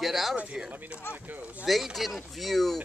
get out of here. They didn't view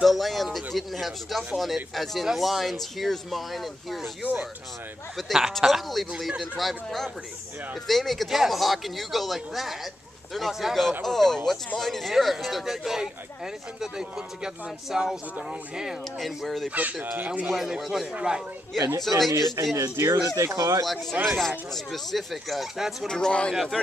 the land that didn't have stuff on it as in lines, here's mine and here's yours. But they totally believed in private property. If they make a tomahawk and you go like that, they're not going to go, oh, what's mine is yours. They're Anything going that to go, they, anything that they put together themselves with their own hands, and where they put their teeth and where they put it, right. Yeah, And the- so and they the- just and the didn't deer do that they caught? complex Exactly. specific a That's what I'm drawing trying Yeah, if they're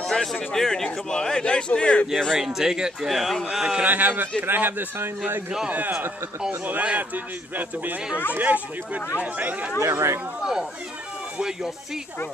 dressing a deer and you come along, hey, nice deer. Yeah, right, and take it. Yeah. Yeah. Hey, can I have it? Can I have this hind leg? No, Yeah. Oh, well, that land. have to, have to be land. negotiation. You couldn't just take it. Yeah, right. Where your feet were,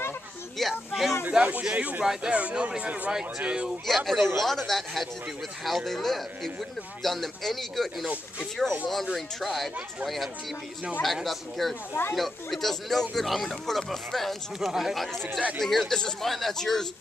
Yeah, and that was you right there. Nobody had a right to. yeah, and a lot of that had to do with how they lived. It wouldn't have done them any good. You know, if you're a wandering tribe, that's why you have teepees. You No, pack it up and carry it. You know, it does no good. I'm going to put up a fence. Right. It's exactly here. This is mine. That's yours.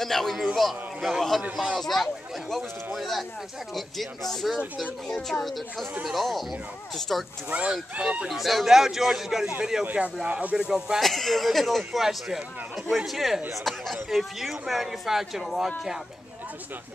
And now we move on. We go 100 miles that way. Like, what was the point of that? Exactly. It didn't serve their culture or their custom at all to start drawing property So boundaries. now George has got his video camera out. I'm going to go back to the original question, which is, if you manufactured a log cabin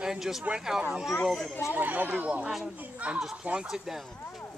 and just went out into the wilderness where nobody was and just plunked it down,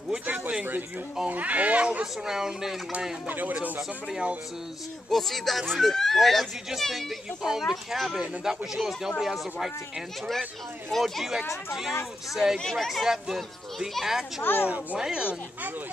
would you think that you own all the surrounding land up until somebody else's? Well, see, that's the. Or would you just think that you own the cabin and that was yours? Nobody has the right to enter it, or do you ex- do you say do you accept that the actual land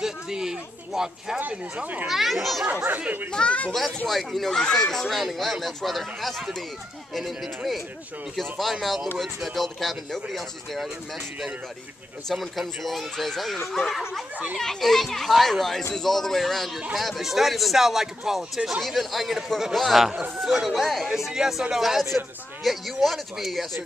that the log cabin is on is yours too? Well, that's why, you know, you say the surrounding land, that's why there has to be an in-between. Because if I'm out in the woods and I build a cabin, nobody else is there, I didn't mess with anybody, and someone comes along and says, I'm going to put eight high-rises all the way around your cabin, You or started even, to sound like a politician. even I'm going to put one a foot away. It's a yes or no That's answer. a, yeah, you want it to be a yes or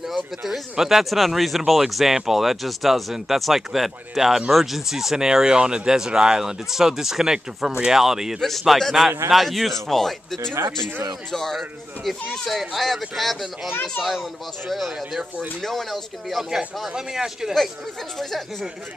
no, but there isn't But that's an unreasonable example. That just doesn't. That's like that uh, emergency scenario on a desert island. It's so disconnected from reality. It's But like that's- not that's not useful. point. The two happens, though. extremes are if you say I have a cabin on this island of Australia, therefore no one else can be on the Okay, whole continent. let me ask you this. Wait, let me finish my sentence.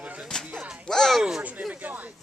Well,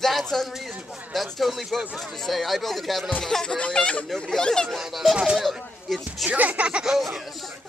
that's unreasonable. That's totally bogus to say I built a cabin on Australia so nobody else is allowed on Australia. It's just as bogus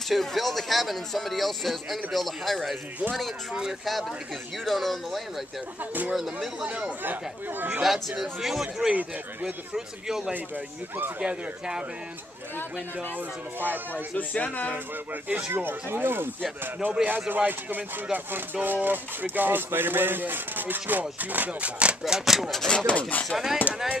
to build a cabin and somebody else says I'm going to build a high rise one inch from your cabin because you don't own the land right there when we're in the middle of nowhere. Okay. You, That's an you agree that with the fruits of your labor, you put together a cabin with windows and a fireplace and everything is yours. right? Yeah. Nobody has the right to come in through that front door, regardless of what Spider-Man. it is. It's yours. You built that. That's yours. doing? And I, and I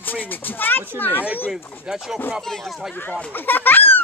agree with you. What's your name? I agree with you. That's your property just like your body is.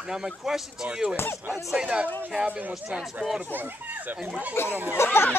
Now my question to you is, let's say that cabin was transportable and you put it on the land.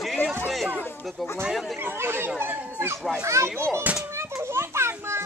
Do you think that the land that you put it on is rightfully yours?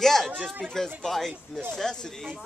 Yeah, just because by necessity,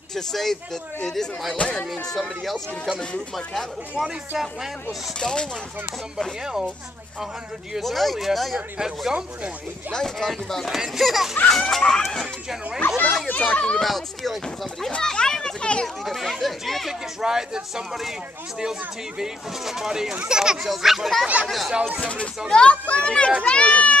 to say that it isn't my land means somebody else can come and move my cabin. What if that land was stolen from somebody else a hundred years Well, now- earlier now you're- at gunpoint Now you're talking about. and two Well, generations? now you're talking about stealing from somebody else. It's a completely different thing. Do you think it's right that somebody steals a TV from somebody and sells Sells somebody it. and sells somebody sells it,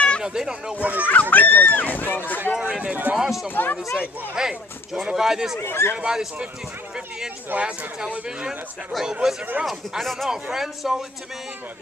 know, they don't know where it originally came from, but you're in a bar somewhere and they say, hey, do you want to buy this? Do you want to buy this 50, 50 inch plasma television? Well, where's it from? I don't know. A friend sold it to me.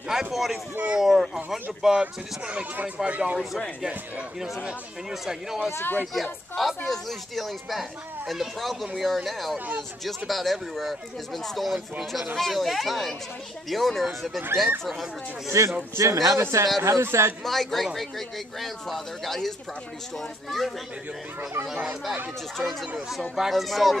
I bought it for a hundred bucks. I just want to make twenty five dollars so I can get. You know something? And you say, you know what? It's a great deal. Obviously, stealing's bad. And the problem we are now is just about everywhere has been stolen from each other a zillion times. The owners have been dead for hundreds of years. Jim, So Jim, now how does it's that- how does that- My great great great great grandfather got his property stolen from your great great grandfather back. It just turns into a So back to my unsolvable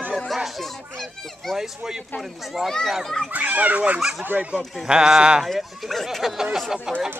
original mess. question. The place where you put in this log cabin. By the way, this is a great book. People Ha. should buy. Commercial break.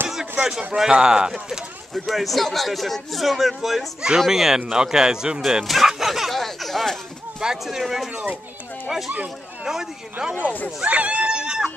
this is a commercial break. Ah, The greatest Go back to superstition. Zoom in, please. zooming in. Okay, zoomed in. Go ahead. All right, back to the original question. Knowing that you know all this stuff,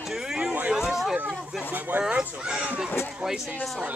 do you really think that the earth that you're placing this on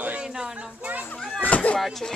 you actually own.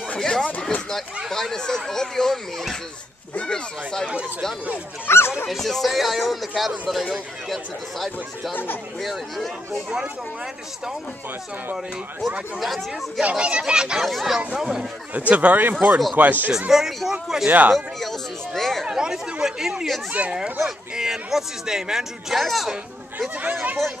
Yes, Regardless. because not, by necessity, all the own means is who gets to decide what's done with. it? It's to say I own the cabin, but I don't get to decide what's done with where it is. Well, what if the land is stolen from uh, somebody Well, like that's, years ago? yeah, that's a different and you question. don't know it. It's a very important all, question. if Very important question. Yeah. Nobody else is there. What if there were Indians there and what's his name, Andrew I Jackson? Know. It's a very important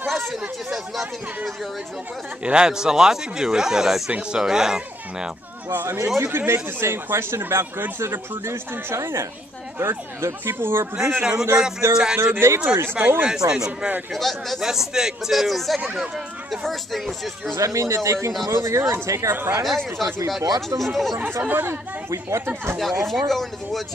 question. It just has nothing to do with your original question. It has a lot to do with it, I think so, yeah. Yeah. Well, I mean, you could make the same question about goods that are produced in China. They're, the people who are No, no, producing no, them, we're their, going off on a their, tangent their there. We're talking is stolen from them. America. Well, that, that's Let's stick but to. that's the second hint. The first thing was just you're Does that mean that they can come over here and take our products because we bought them from somebody? If we bought them from you go Walmart, into the woods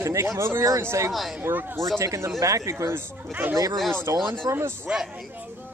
can they come over here and say we're, we're taking them back because but the they neighbor was stolen from us?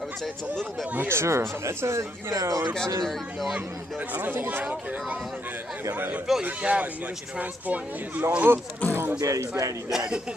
Way, I would say it's a little bit weird. sure. That's a- say, you you know, it's a- there, even though I didn't even know. I don't think it's- don't care. I'm not over it. You built your cabin, you're just transport it. Long, long daddy, daddy, daddy.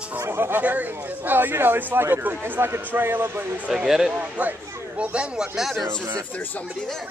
Well, you know, it's like a it's like a trailer, but it's I get it? Right. Well, then what matters is if there's somebody there.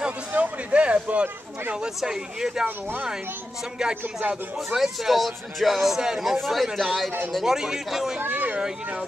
No, there's nobody there, but you know, let's say a year down the line, some guy comes out of the woods Fred and says, stole it from Joe, said, and then "Hold on a Fred minute, died, and then what are you doing here? You know,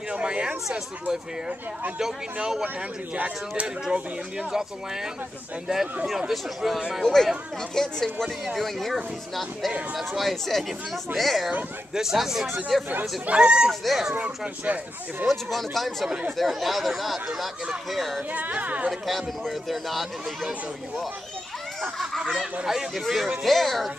you know, my ancestors live here, and don't you know what Andrew Jackson did? He drove the Indians off the land, and that you know, this is really my Well, wait. land. He can't say what are you doing here if he's not there. That's why I said if he's there, This that is- makes a difference. If nobody's That's there, what I'm trying to say. if once upon a time somebody was there and now they're not, they're not going to care if you're in a cabin where they're not and they don't know you are. I If agree they're with there, you.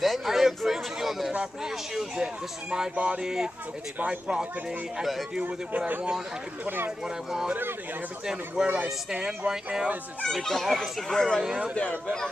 then you're I agree with you on the property issue that this is my body, it's my property, I can do with it what I want, I can put in what I want, and everything, and where I stand right now, regardless of where I am,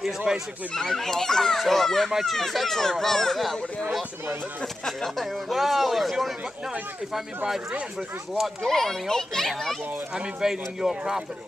is basically my property. So where my two That's feet are. that. What if you walk into my living? Well, if you're invi- no, if, if I'm invited in, but if there's a locked door and I open that, I'm invading your property.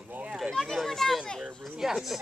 Even you're standing. Yes,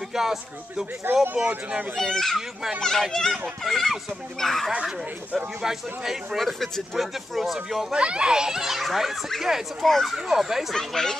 because the floorboards and everything, if you've manufactured it or paid for someone to manufacture it, you've actually paid for it What if it's a with the fruits of your labor. Right? It's a, yeah, it's a false floor, basically.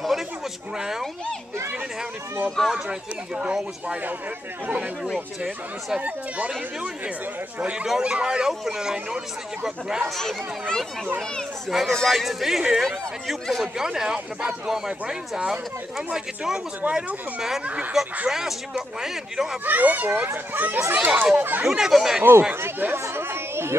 But if it was ground, if you didn't have any floorboards or anything, and your door was wide open, when I walked in, and I said, what are you doing here? Well, your door was wide open, and I noticed that you've got grass living in your living room. I have a right to be here, and you pull a gun out and about to blow my brains out. I'm like, your door was wide open, man. You've got grass, you've got land, you don't have floorboards. This is not, you never manufactured oh. this. You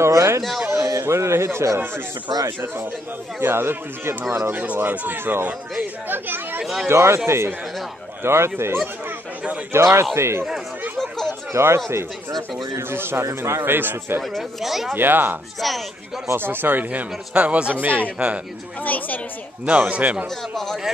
alright? Now, uh, Where did it hit you? Just surprised, that's all. Yeah, this is getting a lot of, little out of control. Dorothy. Dorothy. Dorothy. There's no culture in the Dorothy. world that thinks that You just shot him in the face with it. Really? Yeah. Sorry. Well, so sorry to him. That wasn't me. I thought you said it was you. No, it's him.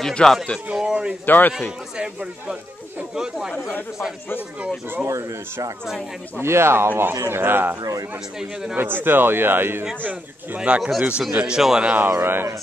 You dropped it. Stories. Dorothy. Everybody's got a good, like, 30% of people's doors It was are more of a shock to. Yeah, well, yeah. But it Stay here the was, night. But still, yeah, you, You can you're lay not conducive to chilling out, right?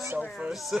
Settees, you call sofas.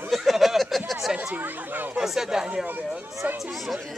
Settee. I said that here earlier. Settee.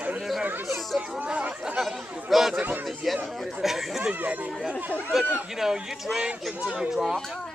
And in America, settee. relative of the Yeti. the Yeti, yeah. But, you know, you drink until you drop.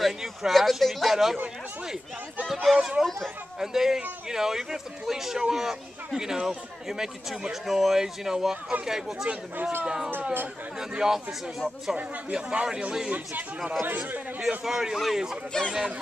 And you crash but they and you get up you. and you just leave. But the doors are open. And they, you know, even if the police show up, you know, you're making too much noise, you know what? Okay, we'll turn the music down a bit. And then the officers, sorry, the authority leaves, not officer, the authority leaves. And then,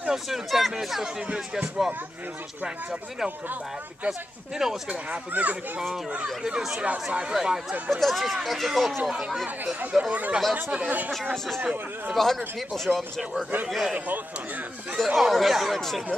you know, soon in 10 minutes, 15 minutes, guess what? The music's cranked up and they don't come back because they know what's going to happen. They're going to come, they're going to sit outside for five, ten But minutes. that's just that's a cultural thing. The, the, the owner lets them in, he chooses to. If a hundred people show up and say we're good again, the owner has the right to say no.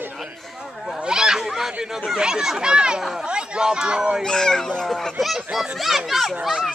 Well, it might be, it might be another rendition of uh, Rob Roy or uh, what's his face? Uh,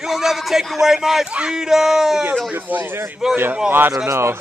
You'll never take away my freedom. William Wallace. William Yeah, Wallace. I don't know. what's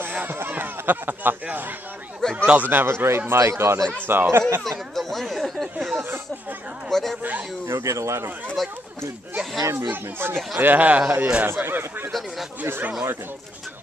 gonna happen, Right, It doesn't have a great mic on it, so. The whole thing of the land is whatever you'll get a lot of, like. You have hand movements. You have to Yeah, yeah. It doesn't even have to at least from Larken.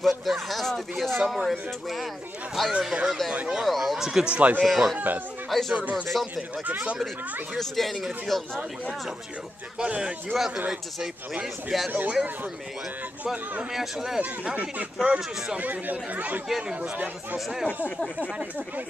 but there has to be a somewhere in between. I own the whole dang world. It's a good slice of pork Beth. I sort of own something. Like if somebody, if you're standing in a field and somebody comes up to you, uh, you have the right to say, please get away from me. But let me ask you this: How can you purchase something that in the beginning was never for sale?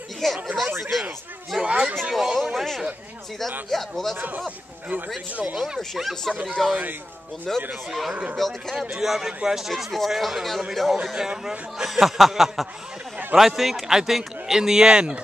You can't, and that's the thing is the So how can you original ownership. See that? Yeah, well that's the problem. The original ownership is somebody going, well nobody's here. I'm going to build a cabin. Do you have any questions It's- for him? coming Or out you want me to hold the camera? But I think I think in the end,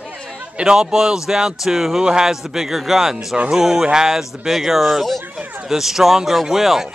it all boils down to who has the bigger guns or who has the bigger, the stronger will.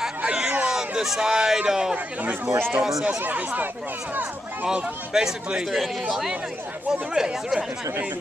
Are you on the side of Who's the more thought stubborn? process or his thought process? Of basically, well, there is, there is. I mean,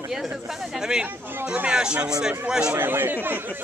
I mean, let me ask you the same question.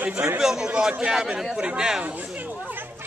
If you built a log cabin and put it down,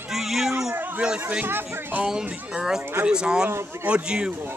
do you really think that you own the earth that it's on, or do you,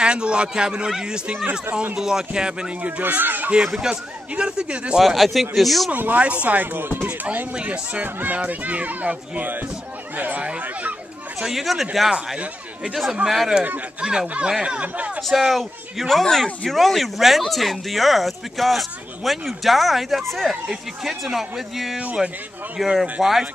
and the log cabin, or do you just think you just own the log cabin and you're just here? Because you got to think of it this Well, way: I think the this- human life cycle is only a certain amount of, year, of years, right? So you're gonna die. It doesn't matter, you know, when. So you're only you're only renting the earth because when you die, that's it. If your kids are not with you and your wife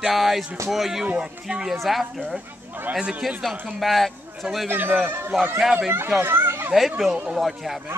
dies before you or a few years after, and the kids don't come back to live in the log cabin because they built a log cabin,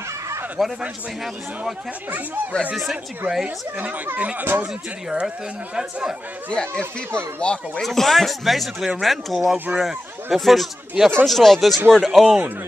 what eventually happens to the log cabin? It disintegrates and it, and it goes into the earth, and that's it. Yeah, if people walk away So from life's basically a rental over a. Well, first, yeah, first of all, this word "own"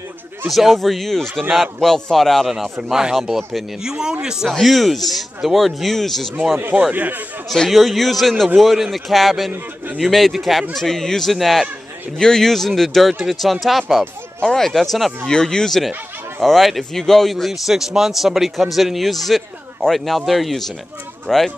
is overused and not well thought out enough, in my Right. humble opinion. You own yourself. use the word use is more important so you're using the wood in the cabin and you made the cabin so you're using that and you're using the dirt that it's on top of all right that's enough you're using it all right if you go you leave six months somebody comes in and uses it all right now they're using it right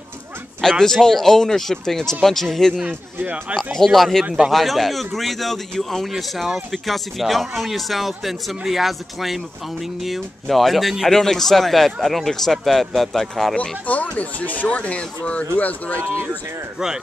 I, I this think whole ownership thing it's a bunch of hidden Yeah, I a think whole lot hidden think behind Don't that you agree though that you own yourself? Because if you No. don't own yourself, then somebody has the claim of owning you. no i don't you i don't accept that i don't accept that that dichotomy Well, own is just shorthand for who has the right to use it. Right.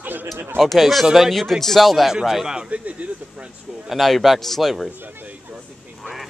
okay so the then right you can sell that decisions right about it? and now you're back to slavery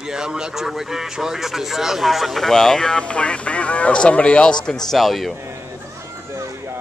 Yeah, I'm not sure what you charge to sell yourself. well or somebody else can sell you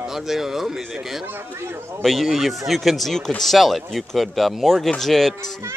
Not if they don't own me, they can't. But you, you, you can you could sell it. You could uh, mortgage it.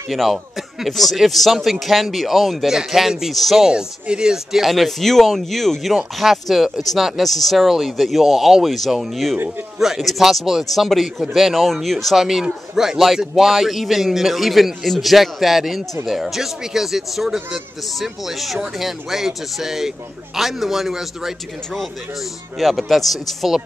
You know, if if something can be owned, then Yeah, it can be sold. is- It is different. And if you own you, you don't have to. It's not necessarily that you'll always own you. Right, It's, it's a- possible that somebody could then own you. So I mean, Right, like why even thing than owning even a inject that into there? just because it's sort of the, the simplest shorthand way to say, I'm the one who has the right to control this. Yeah, but that's it's full of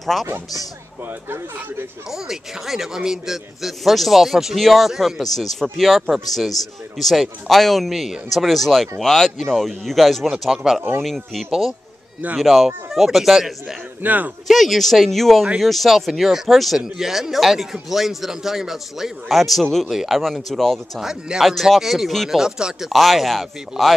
problems. Only kind of. I mean, the. the First the of all, for PR purposes, for PR purposes, you say I own me, and somebody's like, "What? You know, you guys want to talk about owning people?" No. You know, well, but that, says that. No. yeah, you're saying you own I- yourself and you're a person. Yeah, nobody And- complains that I'm talking about slavery. Absolutely, I run into it all the time. I've never I met talk to anyone, and people. I've talked to I thousands of have. people I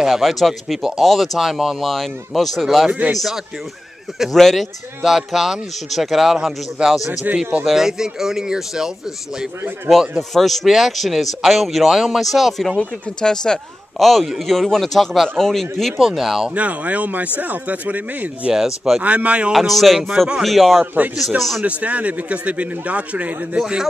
have. I talk to people all the time online, mostly Who do you leftists. talk to? Reddit.com. You should check it out. Hundreds of thousands of I think people They there. think owning yourself is slavery. Well, the first reaction is, I own. You know, I own myself. You know, who could contest that? Oh, you, you want to talk about owning people now? No, I own myself. That's what it means. Yes, but I'm my own I'm owner saying of my for body. PR They just don't understand it because they've been indoctrinated and they Well, think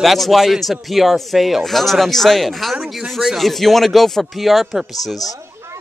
That's why it's a. PR fail. That's what I'm you- saying. How would you phrase so. it? If you want to go for PR purposes,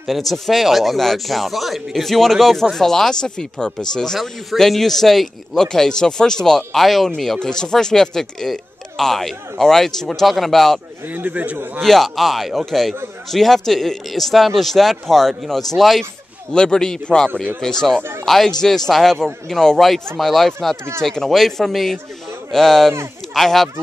then it's a fail on that count. If you want to go for that. philosophy purposes, Well, you then you then? say, okay, so first of all, I own me. Okay, so first we have to, uh, I. All right, so we're talking about The individual. yeah, I. Okay. So you have to e- establish that part. You know, it's life, liberty, property. Okay. So I exist. I have a you know a right for my life not to be taken away from me. Um, I have the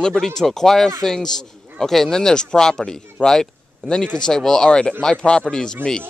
liberty to acquire things. Okay. And then there's property, right? And then you can say, well, all right, my property is me.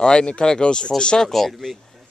All right, and it kind of goes full circle.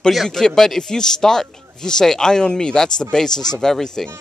But Yeah, you can But if you start, if you say I own me, that's the basis of everything.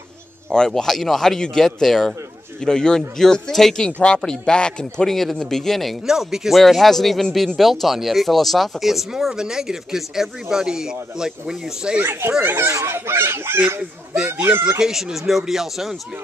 All right. Well, how, you know, how do you get there? You know, you're you're thing is- taking property back and putting it in the beginning. No, because where it hasn't even been built on yet It- philosophically. It's more of a negative because everybody, like when you say it first, it the, the implication is nobody else owns me.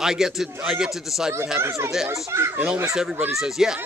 I get to I get to decide what happens with this, and almost everybody says yeah,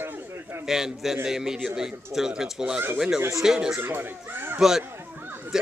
and then they immediately throw the principle out the window with statism. But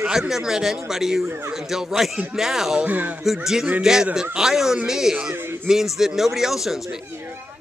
I've never met anybody who, until right now, who didn't get that I own me means that nobody else owns me.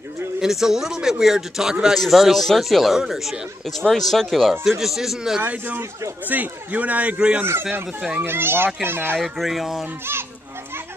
And it's a little bit weird to talk about It's yourself very as circular. ownership. It's very circular. There just isn't a. I don't see. You and I agree on the th- other thing, and Larken and I agree on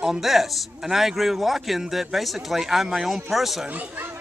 on this. And I agree with Larken that basically I'm my own person,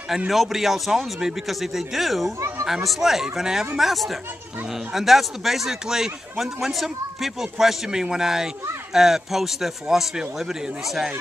and nobody else owns me because if they do, I'm a slave and I have a master. And that's the basically when when some people question me when I uh, post the philosophy of liberty and they say,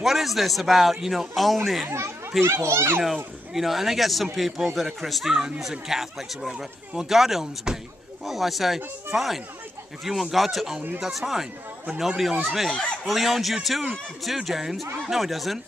"What is this about? You know, owning people? You know, you know?" And I get some people that are Christians and Catholics or whatever. Well, God owns me. Well, I say, fine. If you want God to own you, that's fine. But nobody owns me. Well, He owns you too, too, James. No, He doesn't.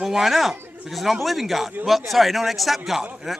Well, why not? Because I don't believe in God. Well, sorry, I don't accept God. I-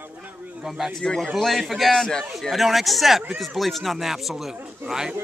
Going back to the word belief again. I don't accept because belief's not an absolute, right?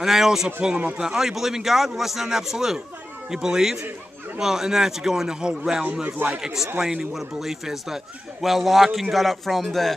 And I also pull them up. That, oh, you believe in God? Well, that's not an absolute. You believe? Well, and then I have to go in the whole realm of like explaining what a belief is. That well, Larken got up from the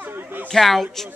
couch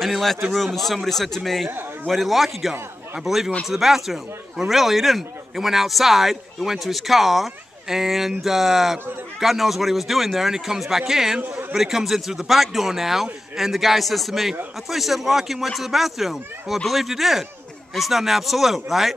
and he left the room, and somebody said to me, "Where did Larken go?" I believe he went to the bathroom. Well, really, he didn't. He went outside. He went to his car, and uh, God knows what he was doing there. And he comes back in, but he comes in through the back door now. And the guy says to me, "I thought you said Larken went to the bathroom." Well, I believed he did. It's not an absolute, right?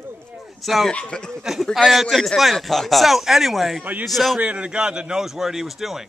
So I have to explain it. So anyway, But you just so created a God that knows what he was doing.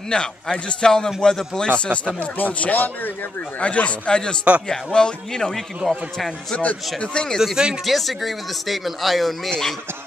No, I just tell them where the police system is bullshit. wandering everywhere. I just, I just, yeah. Well, you know, you can go off on tangents. But the, shit. the thing is, The if thing- you disagree with the statement "I own me,"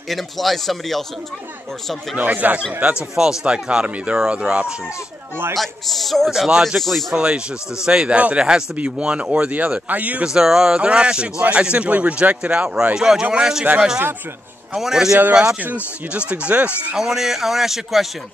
it implies somebody else owns me or something. No, else. it doesn't. That's a false dichotomy. There are other options. Like, I, sort It's of. but logically it's- fallacious to say that Well- that it has to be one or the other Are you- because there are I other wanna ask you a options. question, I simply George. reject it outright. George, I want to ask you a question. I want to What are ask the you other question. options? You just exist. I want to, I want to ask you a question.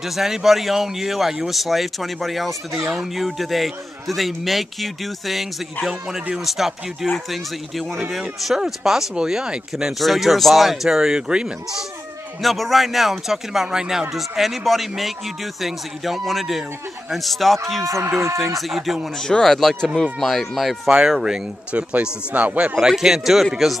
Does anybody own you? Are you a slave to anybody else? Do they own you? Do they, do they make you do things that you don't want to do and stop you doing things that you do want to do? Sure, it's possible. Yeah, I can enter So into you're slave. voluntary agreements. No, but right now, I'm talking about right now. Does anybody make you do things that you don't want to do and stop you from doing things that you do want to do? Sure, I'd like to move my, my fire ring to a place that's not wet, but I can't do it because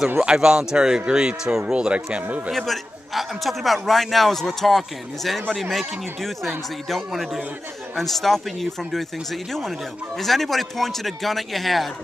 the I voluntarily agreed to a rule that I can't move it. Yeah, but I'm talking about right now as we're talking. Is anybody making you do things that you don't want to do and stopping you from doing things that you do want to do? Is anybody pointing a gun at your head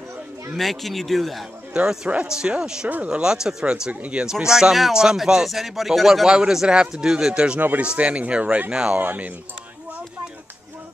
making you do that? There are threats, yeah, sure. There are lots of threats against But me. right some, now, uh, some vol- But what? Why would does it have to do that? There's nobody standing here right now. I mean,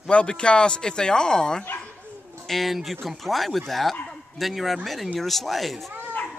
Well, because if they are, and you comply with that, then you're admitting you're a slave.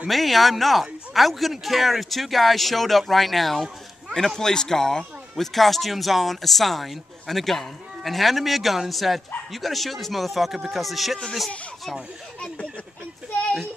Me, I'm not. I couldn't care if two guys showed up right now in a police car with costumes on, a sign, and a gun, and handed me a gun and said, "You got to shoot this motherfucker because the shit that this." Sorry.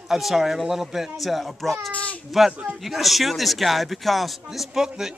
I'm sorry, I'm a little bit uh, abrupt, but you got to shoot this guy because this book that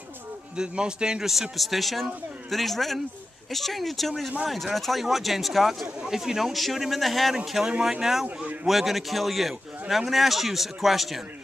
the most dangerous superstition that he's written it's changing too many minds. And I tell you what, James Cox, if you don't shoot him in the head and kill him right now, we're going to kill you. Now I'm going to ask you a question.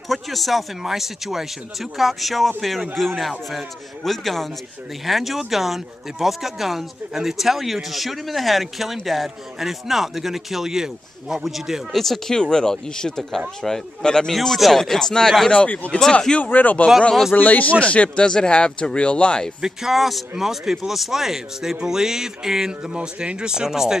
Put yourself in my situation. Two cops show up here in goon outfits with guns. They hand you a gun. They both got guns, and they tell you to shoot him in the head and kill him dead. And if not, they're going to kill you. What would you do? it's a cute riddle. You shoot the cops, right? But I mean, You still, it's not. Right. You know, it's do. a cute riddle, but, But what relationship does it have to real life? Because most people are slaves. They believe in the most dangerous superstition. I don't know. I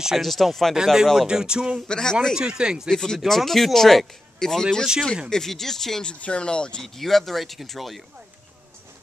superstition. just don't find it and that they relevant. would do two, But ha- one wait, or two things. They if put you- the It's gun a on the cute floor, trick. If or you they would just shoot him. if you just change the terminology, do you have the right to control you?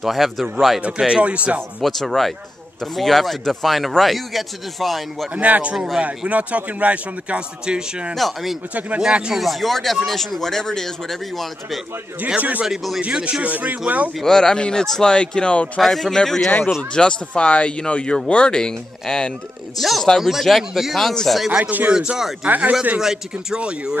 Do I have the right? okay. control def- yourself. what's a right? Def- you moral have to define a right. You get to define what a moral natural and right. right. We're not talking rights from the Constitution. No, I mean we're talking about we'll natural use rights. your definition, whatever it is, whatever you want it to be. you choose- Everybody believes do you in a choose should, free including will? people But I mean, it's to. like you know, try from you do, every George. angle to justify you know your wording, and it's no, just I I'm reject letting the you concept. Say what I the choose- words are. Do I- you I have the think- right to control you, or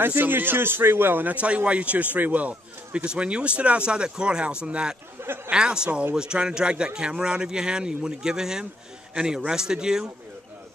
I think you somebody choose free will, and I'll tell you why you choose free will. Because when you stood outside that courthouse and that asshole was trying to drag that camera out of your hand and you wouldn't give it him, and he arrested you,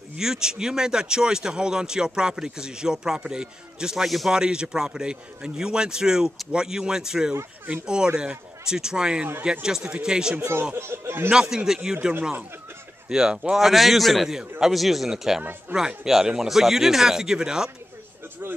you ch- you made that choice to hold on to your property because it's your property, just like your body is your property, and you went through what you went through in order to try and get justification for nothing that you'd done wrong. Yeah, well, I And was I agree using with it. you. I was using the camera. Right. Yeah, I didn't want to But stop you didn't using have it. to give it up.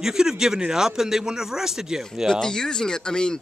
you could have given it up and they wouldn't have arrested you. Yeah. But the using it, I mean,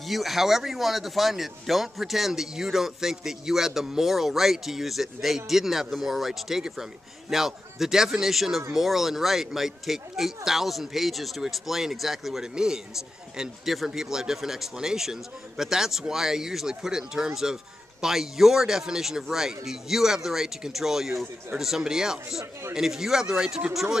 you, however you want to define it, don't pretend that you don't think that you had the moral right to use it. and They didn't have the moral right to take it from you. Now, the definition of moral and right might take 8,000 pages to explain exactly what it means, and different people have different explanations. But that's why I usually put it in terms of by your definition of right, do you have the right to control you or to somebody else? And if you have the right to control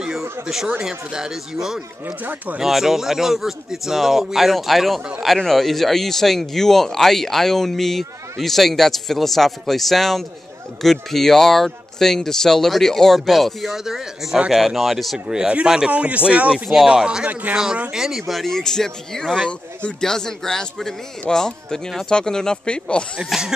you, the shorthand for that is you own you. Exactly. No, I don't. I don't. over- it's a no, little weird I don't. to I don't. I don't know. Is are you saying you own? I I own me? Are you saying that's philosophically sound, good PR thing to sell I liberty, think it's or the best both? PR there is. Exactly. Okay, no, I disagree. If I find it don't completely yourself you don't flawed. own I that haven't found anybody except you Right. who doesn't grasp what it means. Well, then you're not talking to enough people.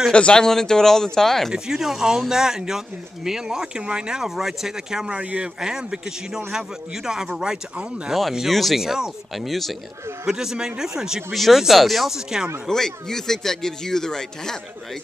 Because I run into it all the time. If you don't own that and don't, me and Larken right now have a right to take that camera out of your hand because you don't have a, you don't have a right to own that. no, I'm You don't own using it. I'm using it. But it doesn't make a difference. You could be Sure it using somebody else's camera. but wait, you think that gives you the right to have it, right?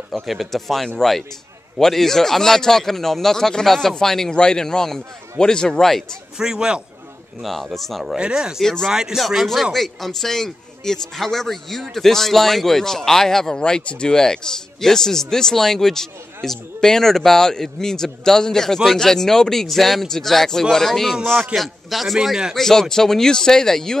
Okay, but define right. What is You a, I'm not talking. right. No, I'm not I'm talking about defining right and wrong. What is a right? Free will. No, that's not a right. It is. a right is no, free I'm will. Saying, wait, I'm saying it's however you define This language, right and wrong. I have a right to do X. Yeah. This is this language is bannered about. It means a dozen Yes, different but things, and nobody examines that's exactly what what it Hold on, means. Larken. That- that's I mean, why- uh, wait. So, so when you say that, you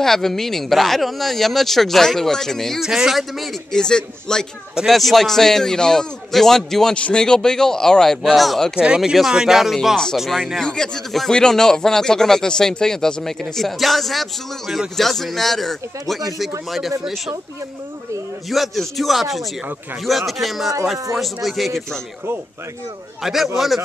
have a meaning, but No. I don't. I'm not, I'm not sure exactly I'm what you mean. You Take- decide the meeting. Is it like? but that's like mind- saying, you know, you- do you want do you want Schmigel Beagle? All right, well, No, okay, let me guess what that out of the means. box I mean, right now. You get to define. if we don't know, if we're not wait, talking wait, about the same thing, it doesn't make any It sense. does absolutely. It doesn't matter what you think of wants my the definition. Livertopia movies, You have there's two options here. Okay. You have the camera, or I forcibly take it from you. Cool, thanks. I bet one of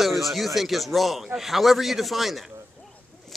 those you think is wrong. However you define that.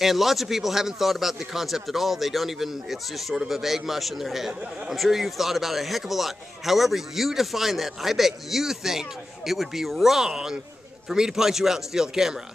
And lots of people haven't thought about the concept at all. They don't even, it's just sort of a vague mush in their head. I'm sure you've thought about it a heck of a lot. However you define that, I bet you think it would be wrong for me to punch you out and steal the camera.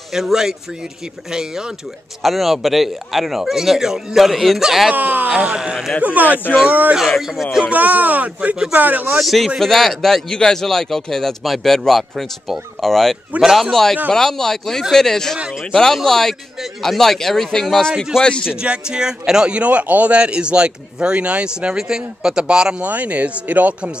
And right for you to keep hanging on to it. I don't know, but it, I don't know. In You don't But know. in Come at, ah, That's- Come on, George. No, Yeah, come on. think Come on, think about it logically. See, for that, that you guys are like, okay, that's my bedrock principle, all right. We're but I'm ta- like, no. but I'm like, let me finish. not- But I'm like, I'm like, everything must be questioned. interject here? And you know what? All that is like very nice and everything, but the bottom line is, it all comes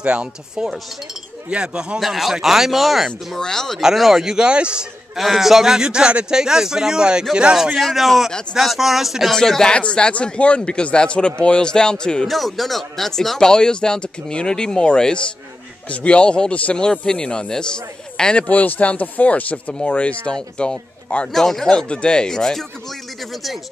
down to force. Yeah, but hold The on a second. I'm armed. The morality. I don't know. Are you guys? Uh, so I mean, that's- you try to take that's this, for and I'm you- like, no, you that's know. for you to know. That's That's, not- for us to know. And so you're that's that's Right. important because that's what it boils down to. No, no, no. That's It not. what- boils down to community mores, because we all hold a similar opinion on this, and it boils down to force if the mores don't don't are, No, don't no, hold no. the day, it's right? two completely different things.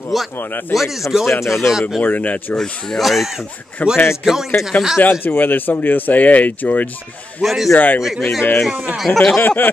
Well, what, come on, I think what it is comes down to, to a little happen? bit more than that, George. You know, it com- com- What is com- going com- to comes down to whether somebody will say, "Hey, George, What is- you're all right wait, with wait, me, wait, man."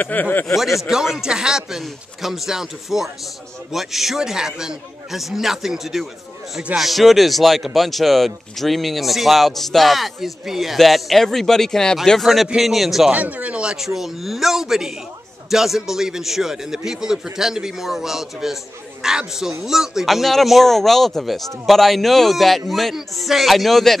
what is going to happen comes down to force. What should happen has nothing to do with force. Exactly. Should is like a bunch of dreaming in the See, cloud stuff That is BS. that everybody can have I've different heard people opinions pretend on. They're intellectual. Nobody doesn't believe in should, and the people who pretend to be moral relativists absolutely. I'm believe not a moral should. relativist, but I know You that ma- say I know you that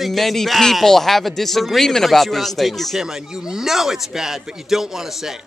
many people have a for me to disagreement about you out these and take things. Your camera, and you know it's bad, but you don't want to say it.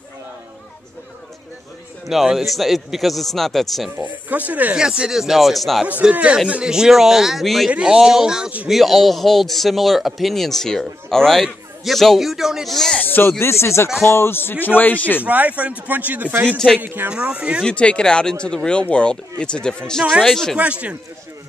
No, it's not, it, because it's not that simple. Of course it is. Yes, it is. No, that it's simple. not. The And And definition we're all we like, it is all we all hold similar opinions here. All right. Yeah, so but you don't admit. so this is a bad. closed You don't think it's situation. right for him to punch you in the If face you and take take your camera off you? if you take it out into the real world, it's a different situation. no, answer the question.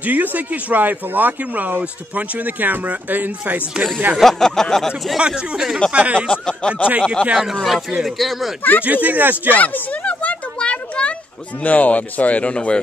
Do you think it's right for Larken Rose to punch you in the camera uh, in the face and take the camera to punch you in the face and take your camera off Punch you in the camera. Do you think that's Daddy, just? do you not want the water gun? No, I'm sorry, I don't know where.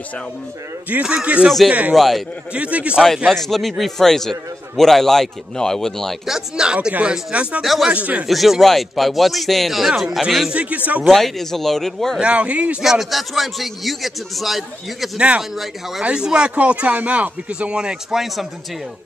Do you think it's Is okay? it right? Do you think it's All right, okay? let's let me rephrase it. Would I like it? No, I wouldn't like it. That's not Okay, the question. that's not the That wasn't question. Is it right? By what completely standard? dodging No, I the do you mean, question. think it's okay? right is a loaded word. Now he's Yeah, not. but that's why I'm saying you get to decide. You get to Now, define right however this you is why I want. call time out because I want to explain something to you.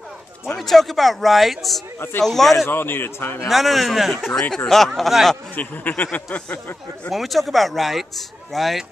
When we talk about rights, I think a you lot guys of all need a timeout. No, no, for no, no. something to drink or something. right. when we talk about rights, right?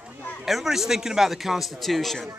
Everybody's thinking about the Constitution.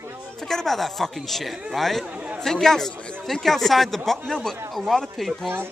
Forget about that fucking shit, right? Think out, think outside the box. No, but a lot of people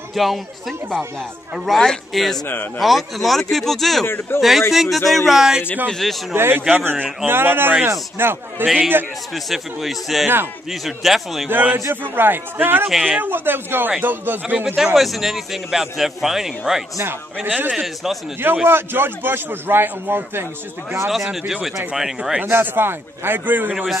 don't think about that. A oh, right is no, no. all- They- a lot they- of people they- do. know, the Bill of They think that they only rights an imposition on they the government on no, what no, no, no, rights no. They that- specifically said these are definitely There are different rights. that No, I you don't can't. care what those go. Right. Those, those I mean, but that right. wasn't anything about defining rights. No, I mean that just a- has nothing to do. You know with. what? George Bush was right on one thing. It's just a goddamn nothing to do with defining rights. and that's fine. I agree with I you it was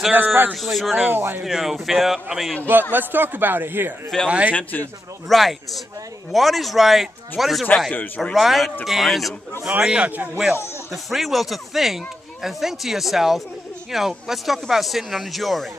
their practically sort I of, you know, fail. I mean, But let's talk about it here. failed right? attempt to Rights. What is right? What is a right? those a right not is them. free will. The free will to think and think to yourself. You know, let's talk about sitting on a jury.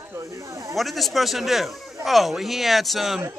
What did this person do? Oh, he had some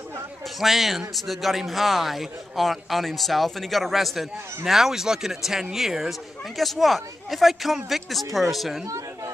plants that got him high on, on himself and he got arrested. Now he's looking at 10 years. And guess what? If I convict this person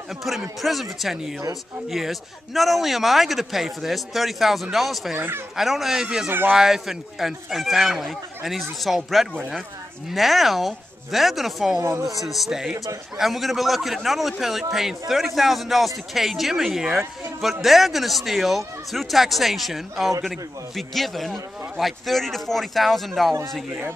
and put him in prison for 10 years, years not only am I going to pay for this, $30,000 for him, I don't know if he has a wife and, and, and family and he's the sole breadwinner. Now they're going to fall on the, to the state, and we're going to be looking at not only pay, paying $30,000 to cage him a year, but they're going to steal through taxation, or going to be given like thirty to forty thousand dollars a year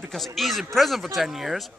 because he's in prison for ten years.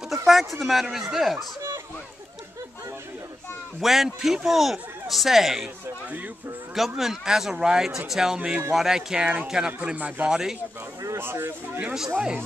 But the fact of the matter is this: when people say government has a right to tell me what I can and cannot put in my body, you're a slave.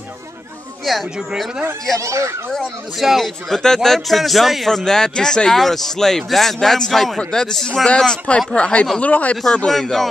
Yeah. Would you agree with that? Yeah, but we're, we're on the So- same page with But that. that, that trying to to jump say from that to say out- you're a slave, This that is where that's I'm hyper, that's This is where I'm that's going. hyper, hyper, a on. little This is where hyperbole I'm though.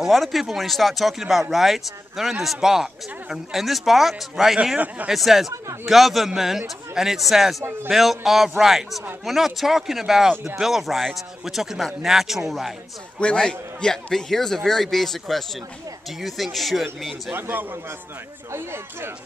Going with it. A lot of people, when you start talking about rights, they're in this box, and in this box right here, it says government, and it says Bill of Rights. We're not talking about the Bill of Rights. We're talking about natural rights. Wait, right? wait. Yeah, but here's a very basic question. Do you think should means it i bought one last anything?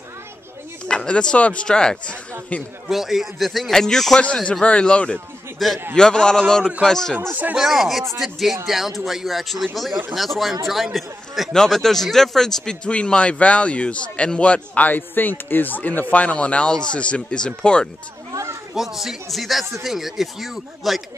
That's so abstract. Well, it, the thing is, and your questions are very loaded. that- You have a lot of loaded wanna questions. well, it- it's to dig down to what you actually believe, and that's why I'm trying to. No, but there's a difference between my values and what I think is in the final analysis is important. Well, see, see, that's the thing. If you like,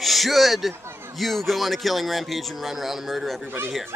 should you go on a killing rampage and run around and murder everybody here?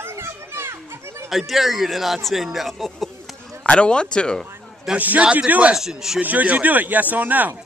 I dare you to not say no. I don't want to. That's should not you the do question. it? Should, Should you do it? Yes or no?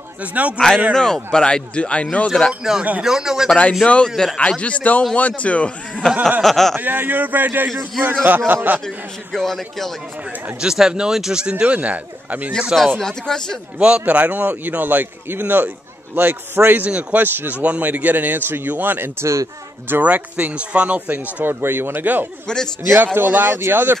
There's no gray I don't area. know, but I do. I know You that don't I. know. You don't know whether But I know do that I I'm just don't I'm want gonna to. move you Yeah, you're a very dangerous because You don't know whether you should go on a killing spree. I just have no interest in doing that. I mean, Yeah, but so that's not the question. well, but I don't know. You know, like even though. Like phrasing a question is one way to get an answer you want and to direct things, funnel things toward where you want to go. But it's And you yeah, have to I want an allow the other the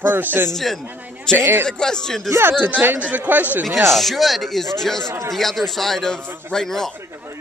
person to change the question. To Yeah, to change the question, Because yeah. should is just the other side of right and wrong.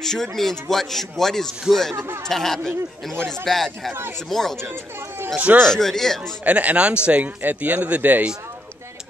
Should means what sh- what is good to happen and what is bad to happen. It's a moral judgment. That's Sure. what should is. And and I'm saying at the end of the day,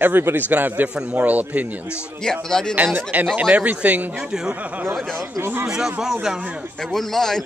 everybody's going to have different moral opinions. Yeah, but I didn't And ask and Oh, and everything You do. No, I don't. Well, who's that bottle down here? It wouldn't mind.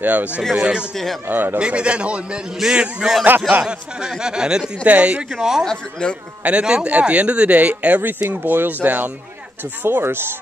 Yeah, it was Maybe somebody we'll give it to him. All right, okay. Maybe then he'll admit he Man, shouldn't go on a killing spree. And at the You don't day, drink it all? After, nope. and at No, the at the end of the day, everything boils down to force,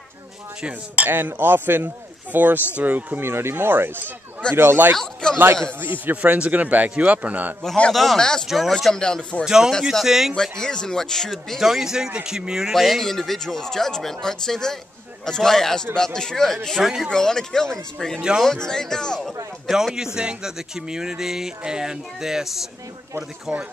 Cheers. and often force through community mores. You know, like like if, if your friends are going to back you up or not. But hold yeah, well, on, mass George. come down to force. Don't you think- what is and what should be? Don't you think the community? by any individual's judgment aren't the same thing? That's why I asked about the should. Should you go on a killing spree? And you Don't- won't say no. Don't you think that the community and this, what do they call it,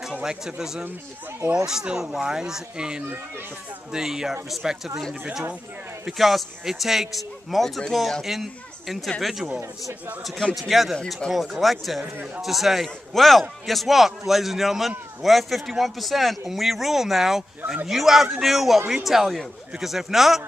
collectivism, all still lies in the, the uh, respect of the individual? Because it takes multiple in, individuals to come together to call a collective to say, well, guess what, ladies and gentlemen, we're 51% and we rule now, and you have to do what we tell you. Because if not,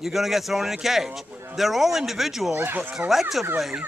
you're going to get thrown in a cage. They're all individuals, but collectively,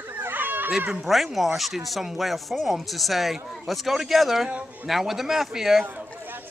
they've been brainwashed in some way or form to say, let's go together. Now with the mafia.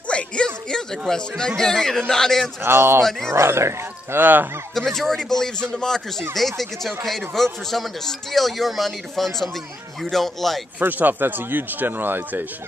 Wait, here's, here's a question. I dare you to not answer this Oh, one either. brother. Uh, The majority believes in democracy. They think it's okay to vote for someone to steal your money to fund something you don't like. first off, that's a huge generalization.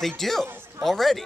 They do already.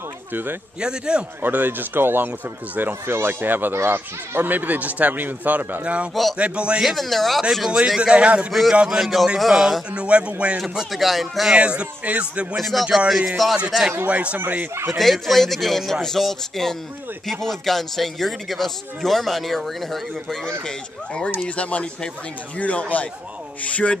Do they? Yeah, they do. Or do they just go along with it because they don't feel like they have other options? Or maybe they just haven't even thought about it. No, Well, they believe given their options, they believe they that they have in to be booth and governed they go, and they "Uh," vote, and whoever wins to put the guy in power. is the is the winning It's not like majority they've thought to it take away somebody. But they the- play and the individual's game that results in people with guns saying, "You're going to give us your money, or we're going to hurt you and put you in a cage, and we're going to use that money to pay for things you don't like." Should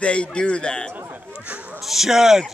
they do that? Should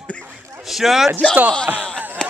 should I just don't.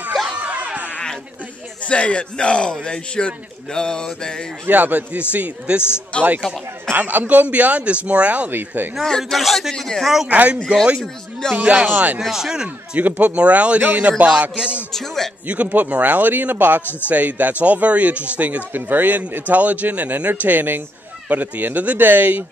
Say it. No, they shouldn't. No, they. Shouldn't. Yeah, but you see, this Oh, like come on. I'm, I'm going beyond this morality thing. no, You're you got to stick with dodging the it. program. I'm The going is no. beyond. they shouldn't. You can put morality No, in you're a box. not getting to it. You can put morality in a box and say that's all very interesting. It's been very intelligent and entertaining, but at the end of the day,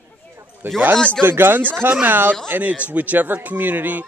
the You're guns going the guns you're come out, beyond and it's whichever community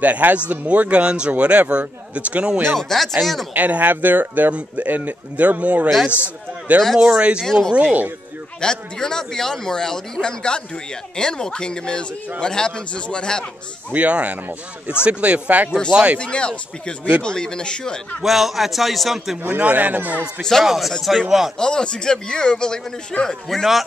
that has the more guns or whatever that's going to win. No, that's and, animal. and have their their and their mores That's- their that's mores will rule. That you're not beyond morality. You haven't gotten to it yet. Animal kingdom is what happens is what happens. We are animals. It's simply a fact We're of life. something else because we Good. believe in a should. Well, I tell you something. We're We're not animals. animals because Some of us I tell you do. what. all of us except you believe in a should. We're You not.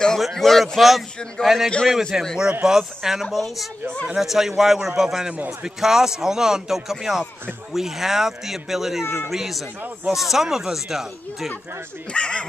We're, You we're want to say you above, shouldn't go on and a I agree with him. We're above animals, and I'll tell you why we're above animals. Because hold on, don't cut me off. We have the ability to reason. Well, some of us do. Do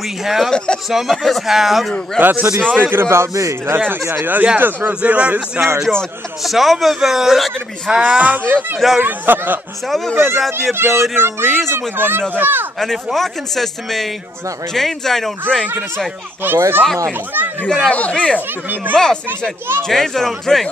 we have? Some of us have. That's what he's thinking about me. That's Yes. what, yeah, yeah, Yes. he just It's a revealed his to you. George. Some of us We're not gonna be have specific. no, some of us have the ability to reason with one another. And if Larken says to me, "James, I don't drink," and I say, "But Go ask Larken, you gotta have a beer. You must." And he said, "James, I don't drink."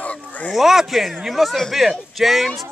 Larken, you must have a beer. James,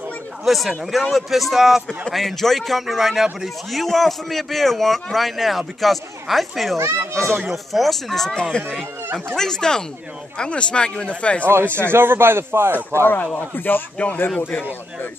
listen, I'm getting a little pissed off. I enjoy your company right now, but if you offer me a beer wa- right now, because I feel as though you're forcing this upon me, and please don't, I'm gonna smack you in the face. Oh, gonna she's say, over by the fire, Clark. All right, Larken, don't don't have a beer.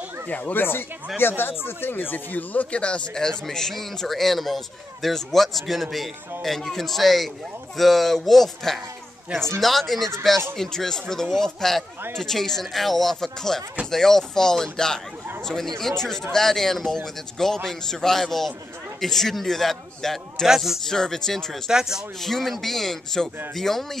Yeah, we'll But get see, on. yeah, that's the thing is if you look at us as machines or animals, there's what's gonna be, and you can say the wolf pack. Yeah. It's not in its best interest for the wolf pack to chase an owl off a cliff because they all fall and die. So, in the interest of that animal, with its goal being survival, it shouldn't do that. That doesn't That's- serve its interest. that's- human being. So, the only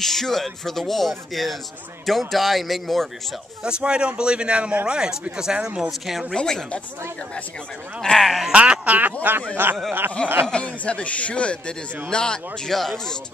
should for the wolf is don't die and make more of yourself. That's why I don't believe in animal rights because animals can't Oh wait, reason. that's like you're messing up my ah. The Human beings have a should that is not just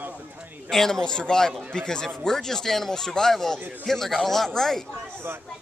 animal survival. Because if we're just animal survival, Hitler got a lot right.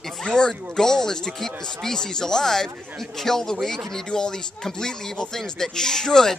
If your goal is to keep the species alive, you kill the weak and you do all these completely evil things that should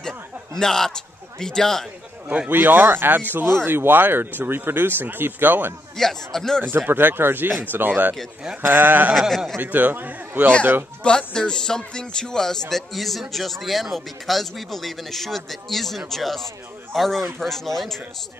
not be done. But we Because are we absolutely are. wired to reproduce and keep going, Yes, I've noticed. and to that. protect our genes and all that. Me too. We all Yeah, do. But there's something to us that isn't just the animal because we believe in a should that isn't just our own personal interest.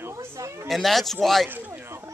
And that's why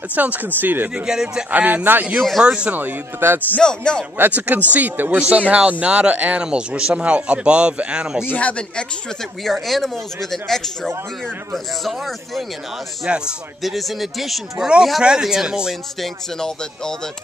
It sounds conceited. Did get him to I mean, not you personally, but that's no, no, that's a conceit that we're It somehow is. not a animals. We're somehow above animals. we have an extra thing. We are animals with an extra weird, bizarre thing in us. Yes. That is in addition to We're our, all we have all the animal instincts and all the all the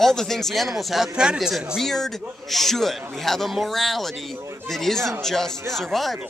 all the things the animals have. We're And this predators. weird should. We have a morality that isn't just survival.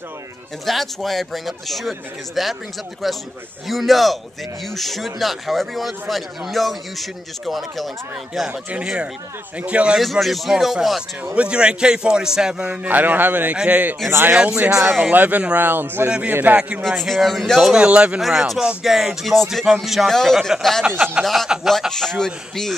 And that's why I bring up the should, because that brings up the question. You know that you should not, however you want to define it, you know you shouldn't just go on a killing spree and kill a bunch in of here people. and kill It isn't everybody in just you don't PorcFest want to. with your AK-47. I don't have an AK, and, I only have 11 rounds in, Whatever you're in packing it. right It's here. you know- It's only 11 and rounds. your 12 gauge multi-pump that you know that that is not what should be,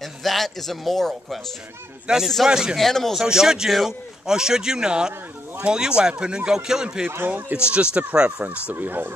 and that is a moral question. That's and it's the question. Animals so don't should you do. or should you not pull your weapon and go killing people? It's just a preference that we hold.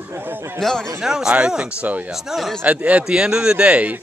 No, it isn't. No, it's I not. think so. Yeah. It's not. At, at the end of the day,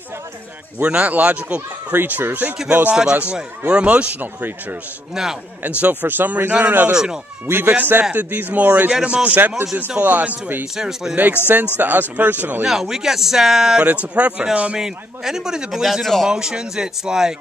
we're not logical creatures. Think of it most of us. We're emotional creatures. No. And so, for some We're reason or another, emotional. we've Forget accepted that. these mores, we've emotion. accepted Emotions this don't come into it. philosophy. Seriously, it they makes sense to us personally. No, we get sad. But it's a preference. You know, I mean, anybody that believes in that's all. emotions, it's like,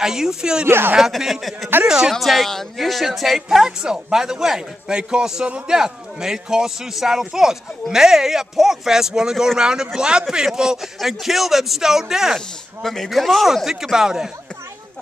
are you feeling unhappy? You should take on, you yeah. should take Paxil. By the way, may cause sudden death, may cause suicidal thoughts, may at PorcFest want to go around and blab people and kill them stone dead. But maybe Come I on, should. think about it.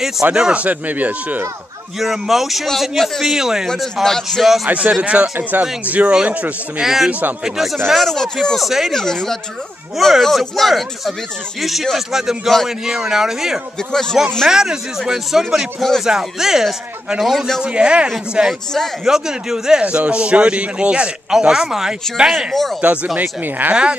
It's I never not- said maybe I should. Your emotions Well, and your what is- feelings are just. I said it's a it's of thing that you zero interest to me to do something like that. It doesn't matter what That's people true. say to No, that's you. not true. Words Oh, are words. of interest You you should just it. let them go But in here and out of here. The question what is, matters is when somebody pulls out for you to this and And holds it to it your head and you say, say. "You're going to do this." So otherwise should you're gonna equals- get it. Oh, does- am I? Should is Bang. moral Does it make me happy?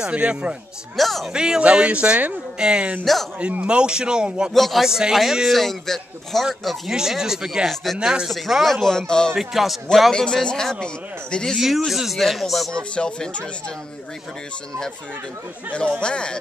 That's I the mean, difference. No. Feelings. that what you're saying? And No. emotional and what Well, people I, say I to am you. saying that part of You should just forget. Is that And that's there the problem, because what makes us government happy that isn't uses just the animal level of self-interest and reproduce and have food and, and all that.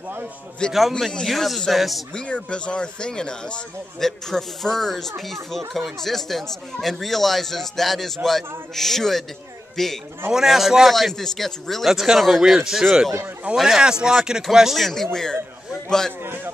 that Government we uses have this. weird, bizarre thing in us that prefers peaceful coexistence and realizes that is what should be. I wanna ask I realize Larken- this gets really That's kind of a weird metaphysical. should. I wanna ask it's Larken a question. Completely weird. But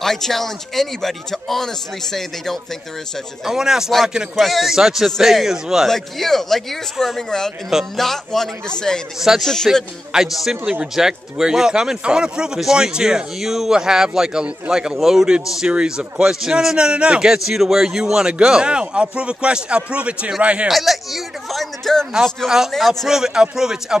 I challenge anybody to honestly say they don't think there is such a thing. I wanna ask Larken a question. Such a thing say, as what? Like you, like you squirming around and not wanting to say that Such you a thing. I simply reject where Well, you're coming from. I wanna prove a 'Cause point you, here. You, you have like a like a loaded series of questions No, no, no, no, no. that gets you to where you want to go. No, I'll prove a question. I'll prove it to you right here. I let you define the term. I'll, I'll, I'll prove it. I'll prove it. I'll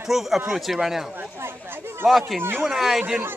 prove. I'll prove it to you right now. Larken, you and I didn't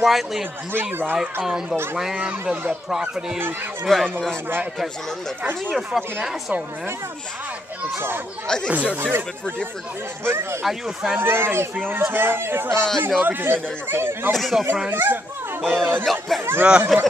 quietly agree, right, on the land and the property right. on the land, right? Okay. I think you're a fucking asshole, man. I'm sorry. I think so too, but for different reasons. But are you offended? Are your feelings hurt? Uh, no, because I know you're kidding. Are we still friends? Uh, no.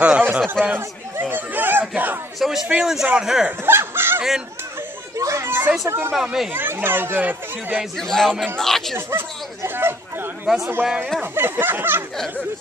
Are we still friends? Okay. So his feelings aren't hurt. And say something about me. You know, the few days that you know me. Obnoxious. What's wrong with you? That's the way I am.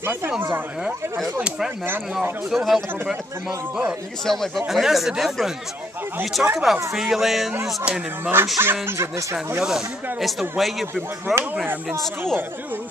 My feelings aren't hurt. I'm still your friend, man, and I'll still help promote your book. You can sell my book. And that's the difference. You talk about feelings and emotions and this, that, and the other. It's the way you've been programmed in school.